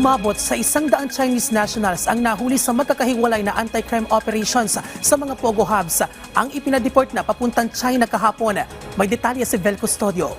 Umabot sa isang daang Chinese nationals ang nahuli sa magkakahiwalay na anti-crime operations sa mga Pogo hubs. Ang ipinadeport na papuntang China kahapon. May detalye si Vel Custodio.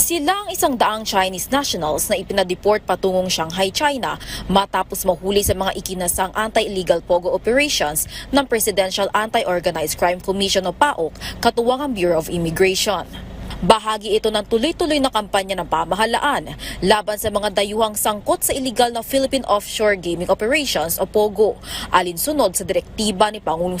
Sila ang isang daang Chinese nationals na ipinadeport patungong Shanghai, China matapos mahuli sa mga ikinasang anti-illegal pogo operations ng Presidential Anti-Organized Crime Commission o PAOK katuwang ang Bureau of Immigration. Bahagi ito ng tuloy-tuloy na kampanya ng pamahalaan laban sa mga dayuhang sangkot sa illegal na Philippine Offshore Gaming Operations o POGO, alinsunod sa direktiba ni Pangulong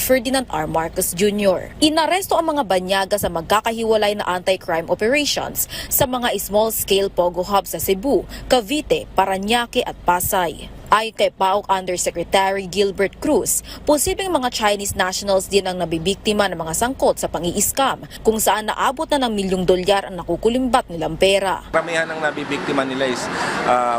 Ferdinand R. Marcos Jr. Inaresto ang mga banyaga sa magkakahiwalay na anti-crime operations sa mga small-scale POGO hubs sa Cebu, Cavite, Paranaque at Pasay. Ayon kay PAOK Undersecretary Gilbert Cruz, posibleng mga Chinese nationals din ang nabibiktima ng mga sangkot sa pangi-scam kung saan naabot na ng milyong dolyar ang nakukulimbat nilang pera. Karamihan ng nabibiktima nila is ah,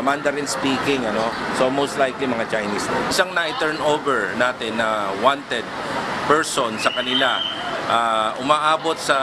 Mandarin speaking, ano? So most likely mga Chinese. Isang na-turn over natin na wanted person sa kanila ah, umaabot sa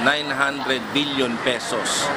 900 billion pesos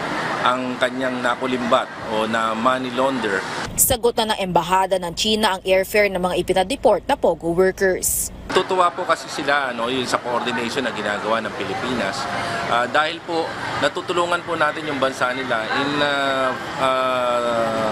ang kanyang nakulimbat o na money launder Sagot na ng Embahada ng China ang airfare ng mga ipinadeport na POGO workers. Tutuwa po kasi sila ano, yun sa coordination na ginagawa ng Pilipinas. Ah, dahil po natutulungan po natin yung bansa nila in ah, ah,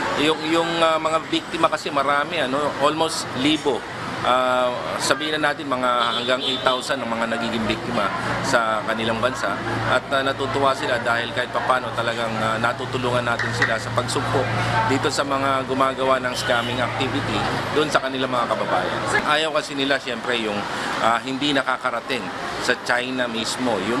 yung yung ah, mga biktima kasi marami ano, almost libo. Ah, sabihin na natin mga hanggang 8,000 ang mga nagiging biktima sa kanilang bansa at ah, natutuwa sila dahil kahit papano talagang ah, natutulungan natin sila sa pagsumpok dito sa mga gumagawa ng scamming activity doon sa kanilang mga kababayan. Ayaw kasi nila siyempre yung ah, hindi nakakarating sa China mismo, yung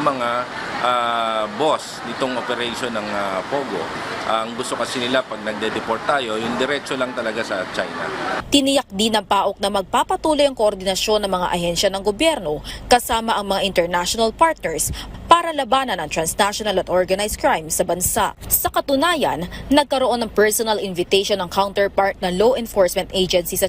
mga ah, boss nitong operation ng ah, Pogo. Ang gusto kasi nila pag nagde-deport tayo, yung diretso lang talaga sa China. Tiniyak din ng PAOK na magpapatuloy ang koordinasyon ng mga ahensya ng gobyerno kasama ang mga international partners para labanan ang transnational at organized crime sa bansa. Sa katunayan, nagkaroon ng personal invitation ng counterpart ng law enforcement agency sa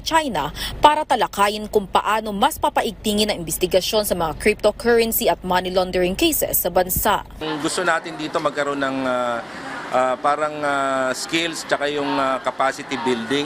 China para talakayin kung paano mas papaigtingin ang investigasyon sa mga cryptocurrency at money laundering cases sa bansa. Gusto natin dito magkaroon ng ah, ah, parang ah, skills tsaka yung ah, capacity building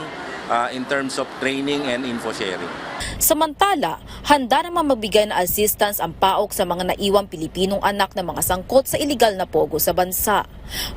ah, in terms of training and info sharing. Samantala, handa namang magbigay na assistance ang PAOK sa mga naiwang Pilipinong anak na mga sangkot sa iligal na pogo sa bansa.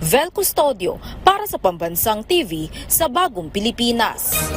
Vel Custodio para sa Pambansang TV sa Bagong Pilipinas.